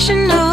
station. No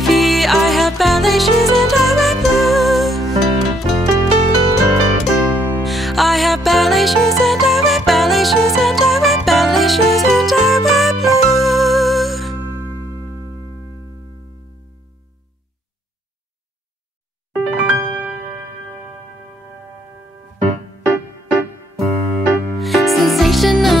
Nation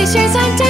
cliches I've